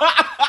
ha ha